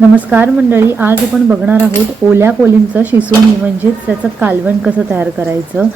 नमस्कार मंडळी आज आपण बघणार आहोत ओल्या कोलिंचं शिसोणी म्हणजेच त्याचं कालवण कसं तयार करायचं?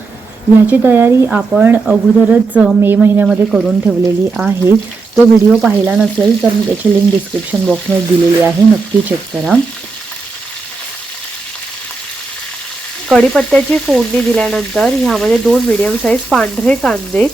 ह्याची तयारी आपण अगोदरच मे महिन्यामध्ये करून ठेवलेली आहे. तो व्हिडिओ पाहिला नसेल तर मी त्याची लिंक डिस्क्रिप्शन बॉक्समध्ये दिलेली आहे. नक्की चेक करा. कढीपत्त्याची फोडणी दिल्यानंतर ह्यामध्ये दोन मिडियम साईज पांढरे कांदे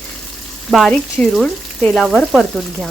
बारीक चिरून तेलावर परतून घ्या.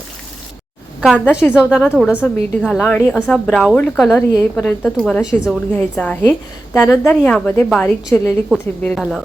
कांदा शिजवताना थोडंसं मीठ घाला आणि असा ब्राऊन कलर येईपर्यंत तुम्हाला शिजवून घ्यायचा आहे. त्यानंतर ह्यामध्ये बारीक चिरलेली कोथिंबीर घाला.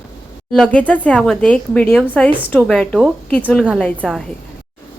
लगेचच ह्यामध्ये एक मिडियम साईज टोमॅटो किचून घालायचा आहे.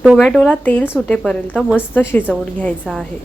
टोमॅटोला तेल सुटेपर्यंत मस्त शिजवून घ्यायचा आहे.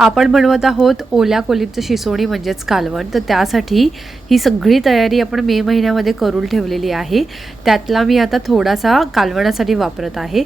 आपण बनवत आहोत ओल्या कोलीमचं शिसोणी म्हणजेच कालवण. तर त्यासाठी ही सगळी तयारी आपण मे महिन्यामध्ये करून ठेवलेली आहे. त्यातला मी आता थोडासा कालवणासाठी वापरत आहे.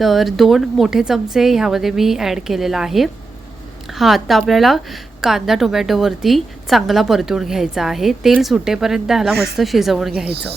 तर दोन मोठे चमचे ह्यामध्ये मी ॲड केलेला आहे. हा आत्ता आपल्याला कांदा टोमॅटोवरती चांगला परतून घ्यायचा आहे. तेल सुटेपर्यंत ह्याला मस्त शिजवून घ्यायचं.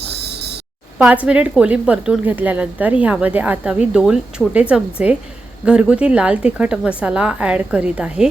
पाच मिनिट कोलिंब परतून घेतल्यानंतर ह्यामध्ये आता मी दोन छोटे चमचे घरगुती लाल तिखट मसाला ॲड करीत आहे.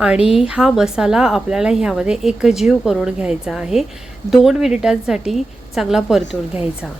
आणि हा मसाला आपल्याला ह्यामध्ये एकजीव करून घ्यायचा आहे. दोन मिनिटांसाठी चांगला परतून घ्यायचा.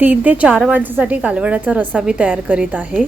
तीन ते चार माणसासाठी कालवणाचा रसा मी तयार करीत आहे.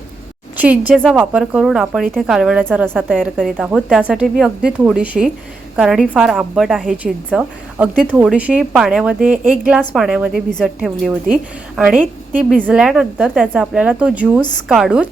चिंचेचा वापर करून आपण इथे कालवणाचा रसा तयार करीत आहोत. त्यासाठी मी अगदी थोडीशी कारण ही फार आंबट आहे चिंच अगदी थोडीशी पाण्यामध्ये एक ग्लास पाण्यामध्ये भिजत ठेवली होती. आणि ती भिजल्यानंतर त्याचा आपल्याला तो ज्यूस काढून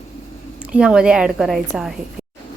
यामध्ये ॲड करायचा आहे.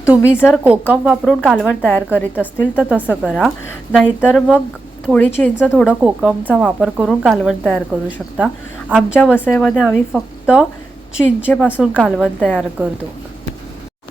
तुम्ही जर कोकम वापरून कालवण तयार करीत असतील तर तसं करा. नाहीतर मग थोडी चिंच थोडं कोकमचा वापर करून कालवण तयार करू शकता. आमच्या वसईमध्ये आम्ही फक्त चिंचेपासून कालवण तयार करतो.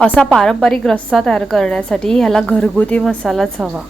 असा पारंपरिक रस्सा तयार करण्यासाठी ह्याला घरगुती मसालाच हवा.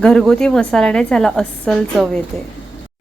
घरगुती मसाल्यानेच ह्याला अस्सल चव येते.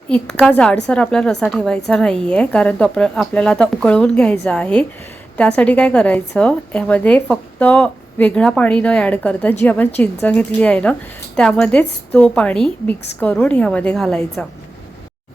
इतका जाडसर आपला रसा ठेवायचा नाही आहे कारण तो आपल्याला आता उकळवून घ्यायचा आहे. त्यासाठी काय करायचं यामध्ये फक्त वेगळा पाणी न ॲड करता जी आपण चिंच घेतली आहे ना त्यामध्येच तो पाणी मिक्स करून ह्यामध्ये घालायचा.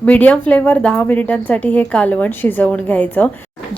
मीडियम फ्लेमवर दहा मिनिटांसाठी हे कालवण शिजवून घ्यायचं.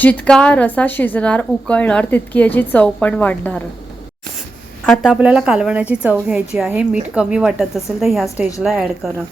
जितका रसा शिजणार उकळणार तितकी याची चव पण वाढणार. आता आपल्याला कालवणाची चव घ्यायची आहे मीठ कमी वाटत असेल तर ह्या स्टेजला ॲड करा.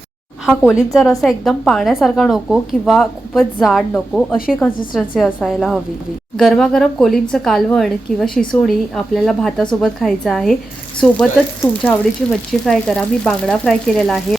हा कोलिमचा रसा एकदम पाण्यासारखा नको किंवा खूपच जाड नको अशी कन्सिस्टन्सी असायला हवी. गरमागरम कोलिमचं कालवण किंवा शिसोणी आपल्याला भातासोबत खायचं आहे. सोबतच तुमच्या आवडीची मच्छी फ्राय करा. मी बांगडा फ्राय केलेला आहे.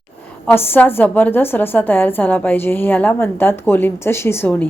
असा जबरदस्त रसा तयार झाला पाहिजे. ह्याला म्हणतात कोलिमचं शिसोणी.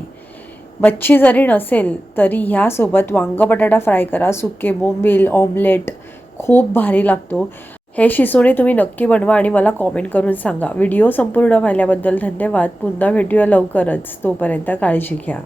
मच्छी जरी नसेल तरी ह्यासोबत वांग बटाटा फ्राय करा. सुके बोंबील ऑमलेट खूप भारी लागतो. हे शिसोणे तुम्ही नक्की बनवा आणि मला कॉमेंट करून सांगा. व्हिडिओ संपूर्ण पाहिल्याबद्दल धन्यवाद. पुन्हा भेटूया लवकरच. तोपर्यंत काळजी घ्या.